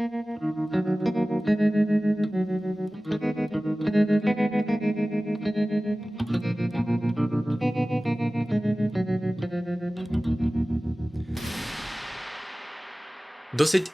Досить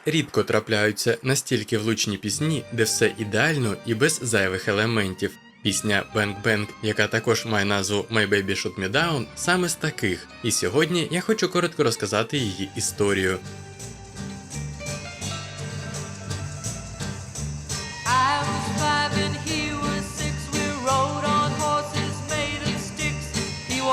рідко трапляються настільки влучні пісні, де все ідеально і без зайвих елементів. Пісня Bang Bang, яка також має назву My Baby Shoot Me Down, саме з таких. І сьогодні я хочу коротко розказати її історію.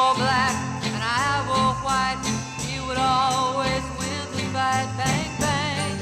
Wore black and I wore white. He would always win the fight. Bang bang,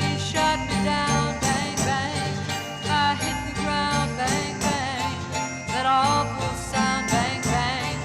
he shot me down. Bang bang, I hit the ground. Bang bang, that awful sound. Bang bang,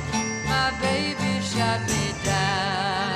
my baby shot me down.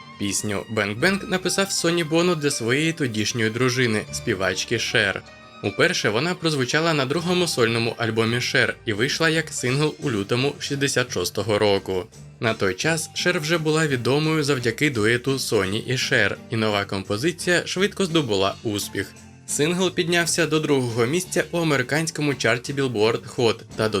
Пісню Bang написав Соні Боно для своєї тодішньої дружини, співачки Шер. Уперше вона прозвучала на другому сольному альбомі Шер і вийшла як сингл у лютому 66-го року. На той час Шер вже була відомою завдяки дуету Соні і Шер, і нова композиція швидко здобула успіх. Сингл піднявся до другого місця у американському чарті Billboard Hot та до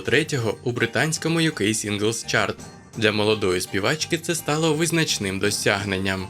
третього у британському UK Singles Chart. Для молодої співачки це стало визначним досягненням.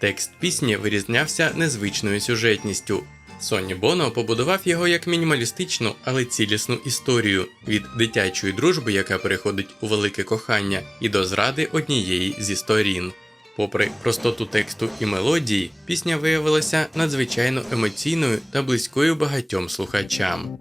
Текст пісні вирізнявся незвичною сюжетністю. Сонні Боно побудував його як мінімалістичну, але цілісну історію від дитячої дружби, яка переходить у велике кохання, і до зради однієї зі сторін. Попри простоту тексту і мелодії, пісня виявилася надзвичайно емоційною та близькою багатьом слухачам.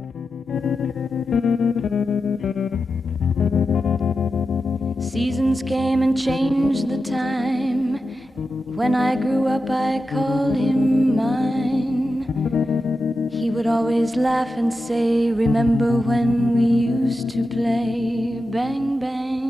Seasons came and changed the time. When I grew up, I called him mine. He would always laugh and say, Remember when we used to play bang bang?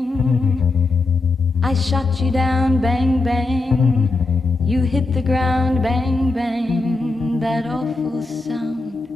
I shot you down, bang bang. You hit the ground, bang bang. That awful sound,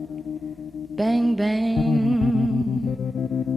bang bang.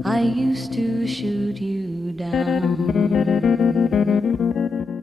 I used to shoot you down.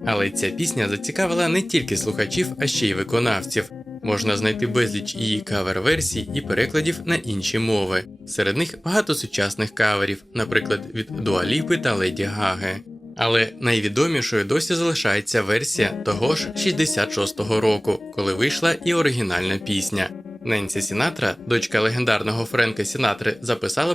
Але ця пісня зацікавила не тільки слухачів, а ще й виконавців. Можна знайти безліч її кавер-версій і перекладів на інші мови. Серед них багато сучасних каверів, наприклад, від Дуаліпи та Леді Гаги. Але найвідомішою досі залишається версія того ж 66-го року, коли вийшла і оригінальна пісня. Ненсі Сінатра, дочка легендарного Френка Сінатри, записала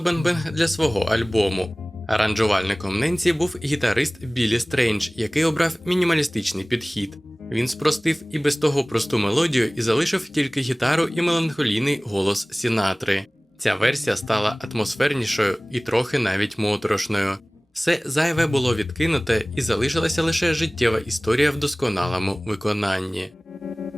Бен-Бенг для свого альбому. Аранжувальником Ненсі був гітарист Білі Стрендж, який обрав мінімалістичний підхід. Він спростив і без того просту мелодію і залишив тільки гітару і меланхолійний голос Сінатри. Ця версія стала атмосфернішою і трохи навіть моторошною. Все зайве було відкинуте і залишилася лише життєва історія в досконалому виконанні.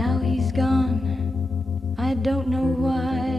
Now he's gone, I don't know why.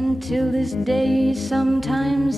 Until this day, sometimes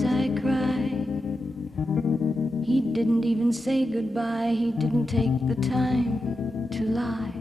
didn't even say goodbye, he didn't take the time to lie.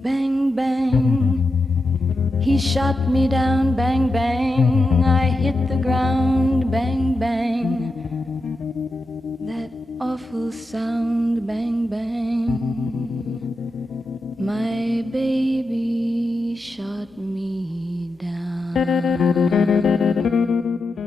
Bang, bang. He shot me down, bang, bang. I hit the ground, bang, bang. That awful sound, bang, bang. My baby shot me down.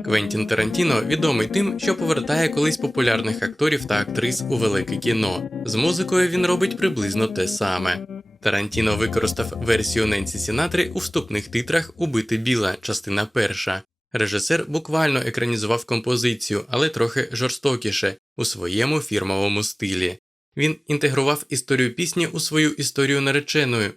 Квентін Тарантіно відомий тим, що повертає колись популярних акторів та актрис у велике кіно. З музикою він робить приблизно те саме. Тарантіно використав версію Ненсі Сінатри у вступних титрах Убити біла, частина перша. Режисер буквально екранізував композицію, але трохи жорстокіше у своєму фірмовому стилі. Він інтегрував історію пісні у свою історію нареченою,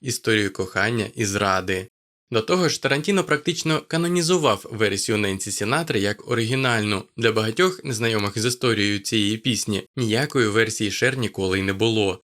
історію кохання і зради. До того ж, Тарантіно практично канонізував версію Ненсі Сінатри як оригінальну. Для багатьох, незнайомих з історією цієї пісні, ніякої версії Шер ніколи й не було.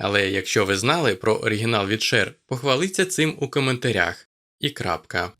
Але якщо ви знали про оригінал від Шер, похваліться цим у коментарях. І крапка.